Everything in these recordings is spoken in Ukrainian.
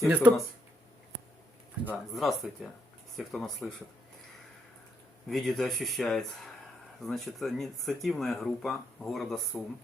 все, Не, кто стоп. нас... Да, здравствуйте, все, кто нас слышит, видит и ощущает. Значит, инициативная группа города Сум,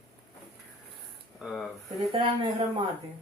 э, Територіальної громади.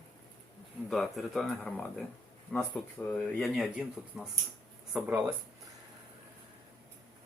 да, территориальной громады. Нас тут, э, я не один, тут нас собралось.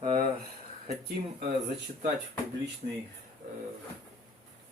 Э, Хотим э, зачитать в публичный э,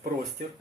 простір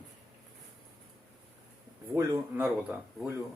волю народа, волю э,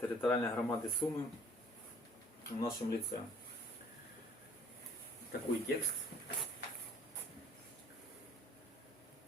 територіальної громади Суми в нашем лице. Такой текст.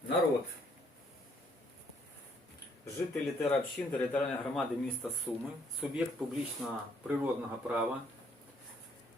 Народ. Жителі теробщин територіальної громади міста Суми, суб'єкт публічного природного права,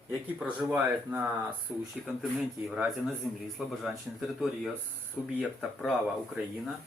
які проживають на суші, континенті Євразії, на землі, Слобожанщині, території суб'єкта права Україна,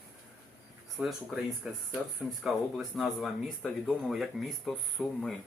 слеш Українська ССР, Сумська область, назва міста, відомого як місто Суми.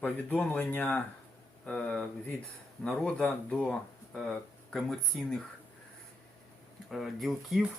Повідомлення е, від народу до е, комерційних е, ділків,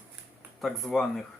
так званих,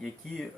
які,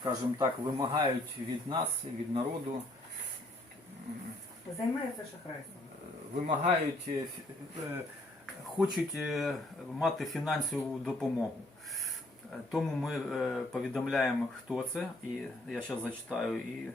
скажімо так, вимагають від нас, від народу, Займається шахрайством. Вимагають, е, е, хочуть е, мати фінансову допомогу. Тому ми повідомляємо, хто це, і я зараз зачитаю і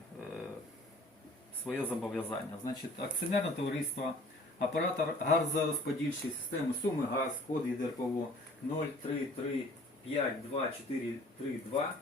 своє зобов'язання. Значить, акціонерне товариство, оператор газорозподільчої системи Суми ГАЗ, код ЄДРПО 033524432.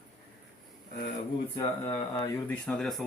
Е, Вулиця, а юридична адреса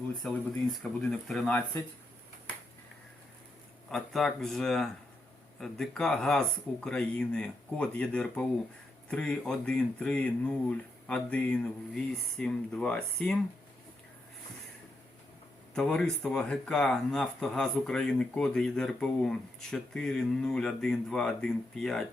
вулиця Лебединська, будинок 13 а також ДК ГАЗ України, код ЄДРПУ 313012827. Товариство ГК Нафтогаз України, коди ЄДРПУ 4012115,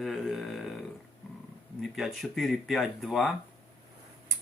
е, не 5, 452.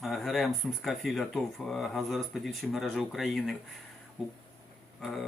ГРМ Сумська філія ТОВ е, газорозподільчі мережі України.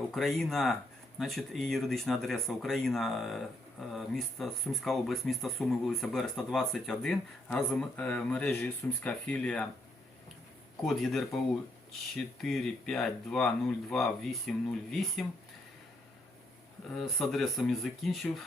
Україна, значить, і юридична адреса Україна, е, е, місто Сумська область, місто Суми, вулиця Береста 21, газомережі Сумська філія, код ЄДРПУ 452020808. Е, З адресами закінчив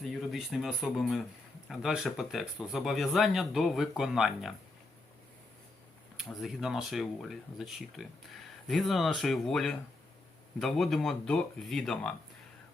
з юридичними особами. А далі по тексту. Зобов'язання до виконання. Згідно нашої волі, зачитую. Згідно нашої волі, доводимо до відома.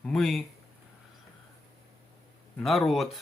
Ми, народ,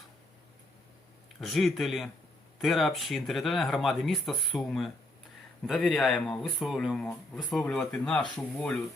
жителі теробщин, територіальної громади міста Суми, довіряємо, висловлюємо, висловлювати нашу волю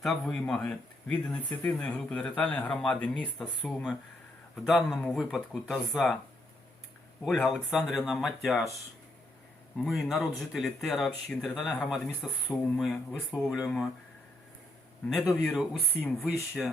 та вимоги від ініціативної групи територіальної громади міста Суми, в даному випадку та за Ольга Олександрівна Матяш. Ми, народ жителі теробщин, територіальної громади міста Суми, висловлюємо недовіру усім вище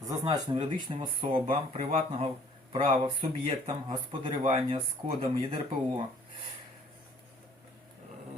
зазначеним юридичним особам приватного права, суб'єктам господарювання з кодами ЄДРПО, е,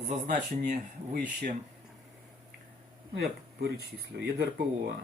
зазначені вище, ну я перечислю, ЄДРПО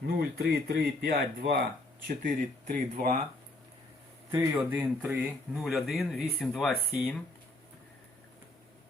03352 313 01 827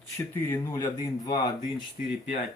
4012145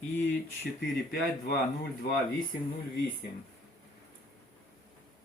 і 452020808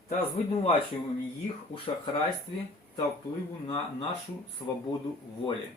та звинувачуємо їх у шахрайстві та впливу на нашу свободу волі.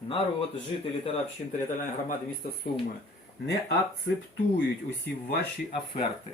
Народ, жителі та общин територіальної громади міста Суми не акцептують усі ваші оферти.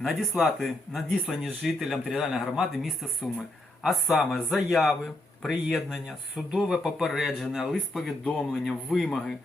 Надіслати, надіслані жителям територіальної громади міста Суми, а саме заяви, приєднання, судове попередження, лист повідомлення, вимоги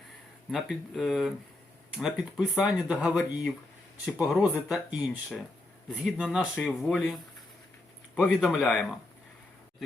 на, під, е, на підписання договорів чи погрози та інше. Згідно нашої волі, повідомляємо.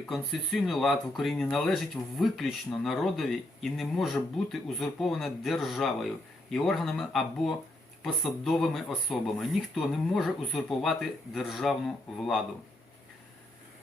Конституційний лад в Україні належить виключно народові і не може бути узурповане державою і органами або посадовими особами. Ніхто не може узурпувати державну владу.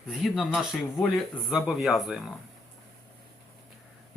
Згідно нашої волі зобов'язуємо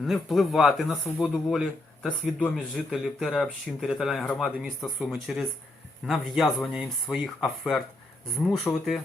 не впливати на свободу волі та свідомість жителів теробщин територіальної громади міста Суми через нав'язування їм своїх оферт змушувати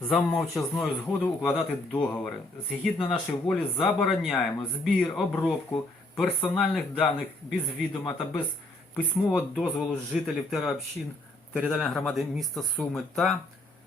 за мовчазною згодою укладати договори. Згідно нашої волі забороняємо збір, обробку персональних даних без відома та без письмового дозволу жителів теробщин територіальної громади міста Суми та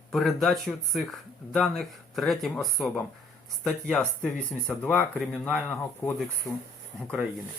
передачу цих даних третім особам. Стаття 182 Кримінального кодексу України.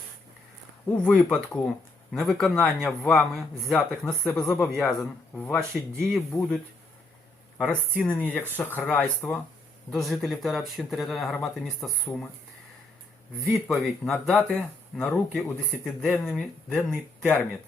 У випадку невиконання вами взятих на себе зобов'язань, ваші дії будуть розцінені як шахрайство до жителів теробщин територіальної громади міста Суми. Відповідь надати на руки у 10-денний денний термін.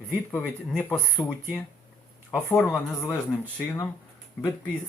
Відповідь не по суті, оформлена незалежним чином,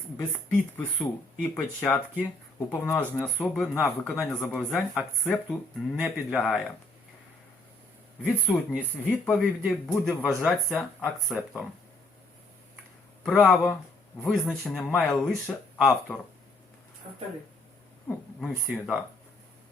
без підпису і печатки уповноваженої особи на виконання зобов'язань акцепту не підлягає. Відсутність відповіді буде вважатися акцептом. Право визначене має лише автор. Автори. Ну, ми всі, да.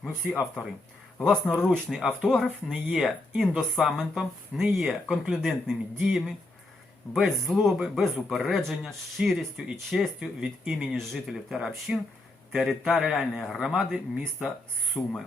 Ми всі автори. Власноручний автограф не є індосаментом, не є конклюдентними діями, без злоби, без упередження, щирістю і честю від імені жителів теробщин територіальної громади міста Суми.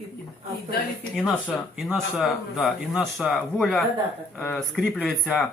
І, і, і далі І наша, і наша, да, і наша воля Додаток. е, скріплюється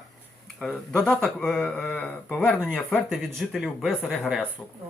е, додаток е, е, повернення оферти від жителів без регресу. О.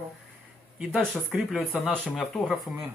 І далі скріплюються нашими автографами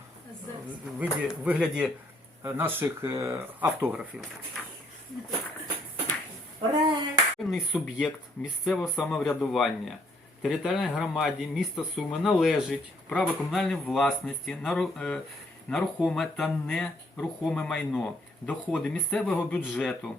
в виді- вигляді наших автографів. Певний суб'єкт місцевого самоврядування територіальній громаді міста Суми належить право комунальної власності на е, на рухоме та нерухоме майно, доходи місцевого бюджету,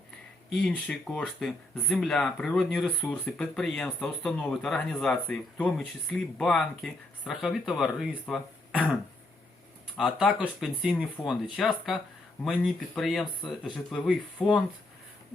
інші кошти, земля, природні ресурси, підприємства, установи та організації, в тому числі банки, страхові товариства, а також пенсійні фонди. Частка в майні підприємств, житловий фонд,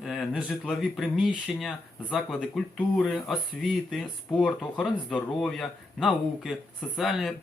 е, нежитлові приміщення, заклади культури, освіти, спорту, охорони здоров'я, науки, соціальне,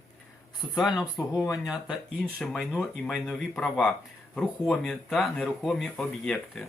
соціальне обслуговування та інше майно і майнові права, рухомі та нерухомі об'єкти,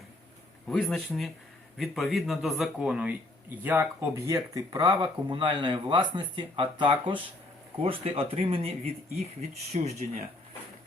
визначені відповідно до закону як об'єкти права комунальної власності, а також кошти, отримані від їх відчуження.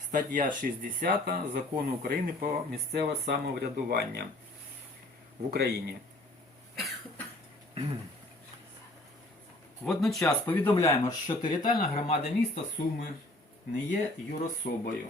Стаття 60 Закону України про місцеве самоврядування в Україні. Водночас повідомляємо, що територіальна громада міста Суми не є юрособою.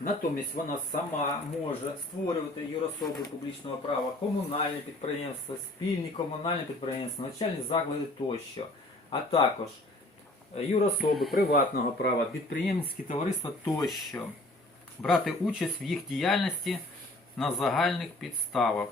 Натомість вона сама може створювати юрособи публічного права, комунальні підприємства, спільні комунальні підприємства, навчальні заклади тощо, а також е, юрособи приватного права, підприємницькі товариства тощо, брати участь в їх діяльності на загальних підставах.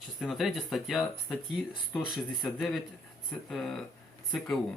Частина 3 стаття, статті 169 Ц- е, ЦКУ.